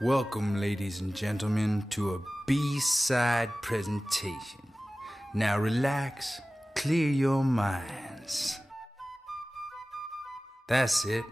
Welcome, ladies and gentlemen, to a Beesyde presentation. Now relax, clear your minds. That's it.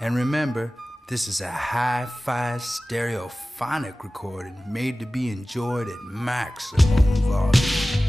And remember, this is a hi fi stereophonic recording made to be enjoyed at maximum volume.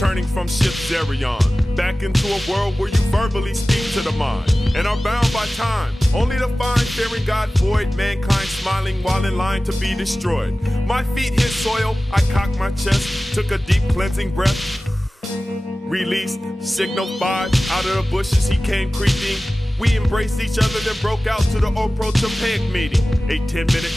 Returning from ship Zerion. Back into a world where you verbally speak to the mind and are bound by time. Only to find fearing God void, mankind smiling while in line to be destroyed. My feet hit soil, I cocked my chest, took a deep cleansing breath. Released, signal five, out of the bushes he came creeping. We embraced each other, then broke out to the Opro Tempeg meeting. A 10 minute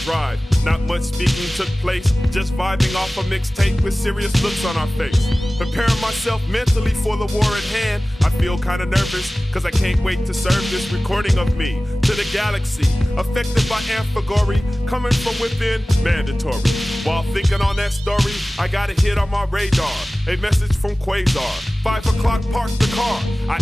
drive, not much speaking took place, just vibing off a mixtape with serious looks on our face. Preparing myself mentally for the war at hand, I feel kinda nervous, cause I can't wait to serve this recording of me to the galaxy. Affected by amphigory, coming from within, mandatory. While thinking on that story, I got a hit on my radar, a message from Quasar. Five o'clock, park the car. I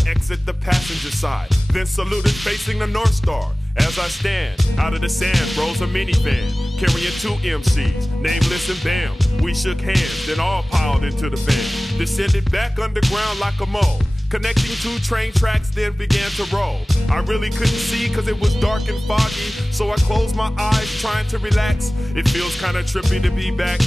exit the passenger side, then saluted facing the North Star. As I stand, out of the sand rolls a minivan, carrying two MCs, nameless and bam. We shook hands, then all piled into the van. Descended back underground like a mole. Connecting two train tracks, then began to roll. I really couldn't see cause it was dark and foggy, so I closed my eyes trying to relax. It feels kinda trippy to be back.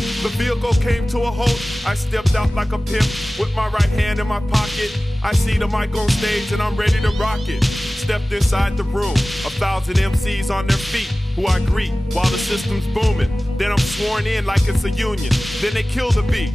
The vehicle came to a halt. I stepped out like a pimp with my right hand in my pocket. I see the mic on stage and I'm ready to rock it. Stepped inside the room, a thousand MCs on their feet who I greet while the system's booming. Then I'm sworn in like it's a union. Then they kill the beat.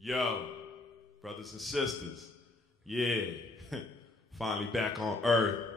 Yo, brothers and sisters. Yeah, finally back on earth.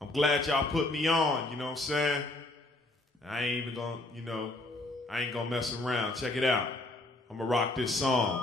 I'm glad y'all put me on, you know what I'm saying? I ain't even gonna, you know, I ain't gonna mess around. Check it out. I'm gonna rock this song.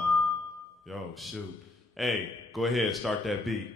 Yo, shoot. Hey, go ahead, start that beat.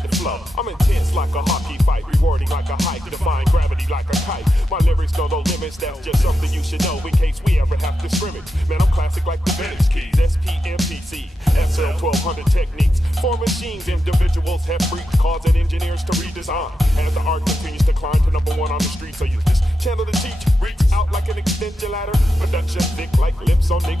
The flow. I'm intense like a hockey fight, rewarding like a hike, defying gravity like a kite. My lyrics know no limits, that's just something you should know in case we ever have to scrimmage. Man, I'm classic like the vintage keys, SPMPC, SL 1200 Technics. For machines, individuals have freaks, causing engineers to redesign. As the art continues to climb to number one on the streets, I use this channel to teach. Reach out like an extension ladder. Production thick like lips on Mick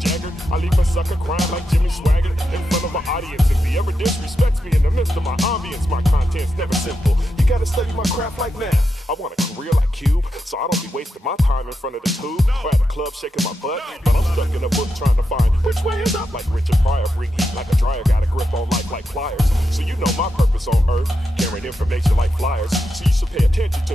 Jagger. I leave a sucker crying like Jimmy Swaggart in front of an audience. If he ever disrespects me in the midst of my ambience, my content's never simple. You gotta study my craft like math. I want a career like Cube, so I don't be wasting my time in front of the tube or at the club shaking my butt. But I'm stuck in a book trying to find which way is up. Like Richard Pryor, bring heat like a dryer, got a grip on life like pliers. So you know my purpose on earth, carrying information like flyers. So you should pay attention to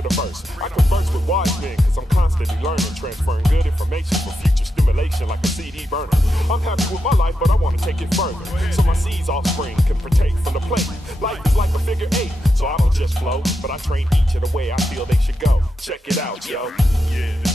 the verse. I converse with wise men, cause I'm constantly learning, transferring good information for future stimulation like a CD burner. I'm happy with my life, but I wanna take it further. So my seeds offspring can partake from the plate. Life is like a figure eight, so I don't just flow, but I train each in the way I feel they should go. Check it out, yo. Yeah,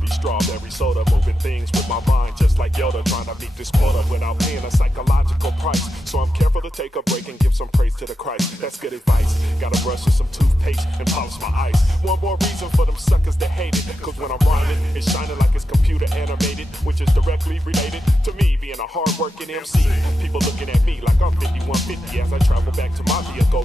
puppy, strawberry soda, moving things with my mind just like Yoda, trying to beat this quota without paying a psychological price. So I'm careful to take a break and give some praise to the Christ. That's good advice. Gotta brush with some toothpaste and polish my ice. One more reason for them suckers to hate it, cause when I'm rhyming, it's shining like it's computer animated, which is directly related to me being a hard-working MC. People looking at I'm 5150 as I travel back to my vehicle,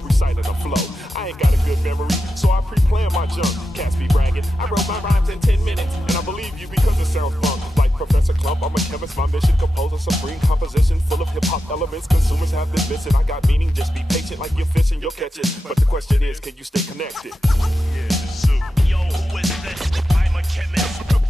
reciting a flow. I ain't got a good memory, so I pre-plan my junk. Cats be bragging, I wrote my rhymes in 10 minutes, and I believe you because it sounds bunk. Like Professor Klump, I'm a chemist, my mission compose a supreme composition full of hip-hop elements. Consumers have been missing. I got meaning, just be patient like you're fishing, you'll catch it. But the question is, can you stay connected? Yeah, the. Yo, who is this? I'm a chemist.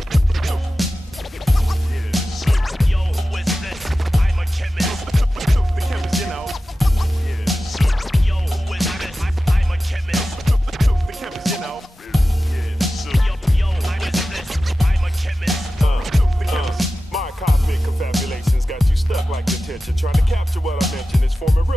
My like detention. Trying to capture what I mentioned is forming real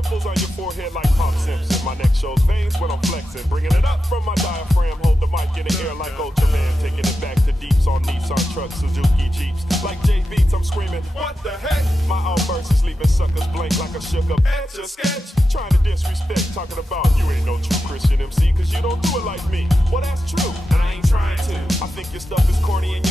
stomach shows veins when I'm flexing. Bringing it up from my diaphragm, hold the mic in the air like Ultraman. Taking it back to deeps on Nissan trucks, Suzuki Jeeps. Like J Beats, I'm screaming, what the heck? My outbursts is leaving suckers blank like a shook up etch a sketch. Trying to disrespect, talking about you ain't no true Christian MC, cause you don't do it like me. Well, that's true, and I ain't trying to. I think your stuff is corny and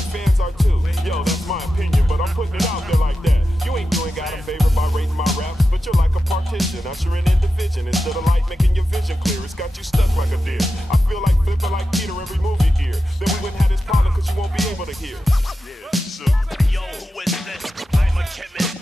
ushering in division. Instead of light making your vision clear, it's got you stuck like a deer. I feel like flipping like Peter and remove your ear. Then we wouldn't have this problem because you won't be able to hear. Yeah, so. Yo, who is this? I'm a chemist.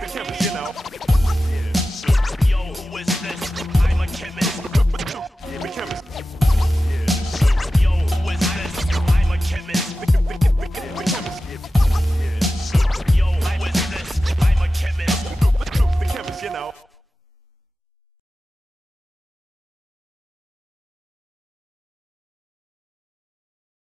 The chemist, you know.